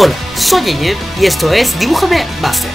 Hola, soy Yeyen y esto es Dibújame Master.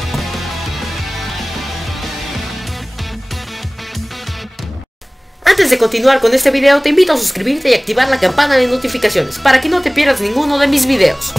Antes de continuar con este video te invito a suscribirte y activar la campana de notificaciones para que no te pierdas ninguno de mis videos.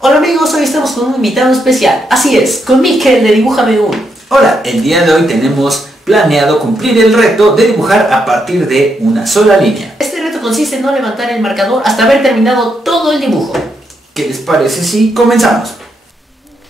Hola amigos, hoy estamos con un invitado especial. Así es, con Mikel de Dibújame Un. Hola, el día de hoy tenemos planeado cumplir el reto de dibujar a partir de una sola línea. Este reto consiste en no levantar el marcador hasta haber terminado todo el dibujo. ¿Qué les parece si comenzamos?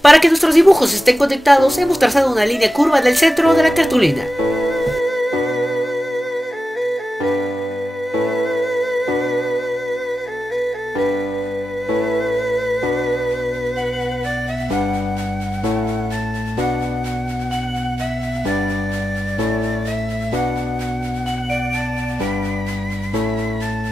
Para que nuestros dibujos estén conectados, hemos trazado una línea curva en el centro de la cartulina.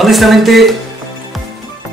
Honestamente,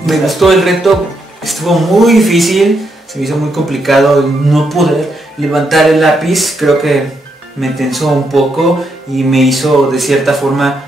me gustó el reto, estuvo muy difícil, se me hizo muy complicado no poder levantar el lápiz, creo que me tensó un poco y me hizo de cierta forma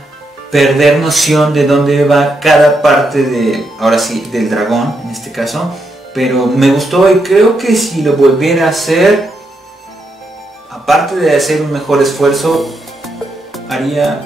perder noción de dónde va cada parte de, ahora sí, del dragón en este caso, pero me gustó y creo que si lo volviera a hacer, aparte de hacer un mejor esfuerzo, haría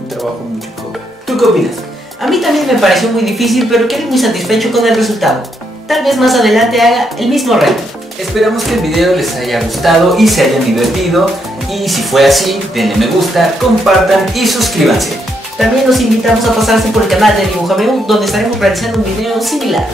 un trabajo mucho mejor. ¿Tú qué opinas? A mí también me pareció muy difícil, pero quedé muy satisfecho con el resultado. Tal vez más adelante haga el mismo reto. Esperamos que el video les haya gustado y se hayan divertido. Y si fue así, denle me gusta, compartan y suscríbanse. También los invitamos a pasarse por el canal de Dibujame Un, donde estaremos realizando un video similar.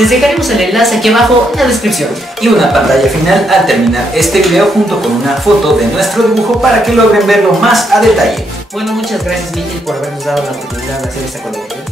Les dejaremos el enlace aquí abajo en la descripción. Y una pantalla final al terminar este video junto con una foto de nuestro dibujo para que logren verlo más a detalle. Bueno, muchas gracias Miguel por habernos dado la oportunidad de hacer esta colaboración.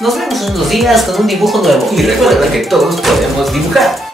Nos vemos en unos días con un dibujo nuevo. Y recuerda que todos podemos dibujar.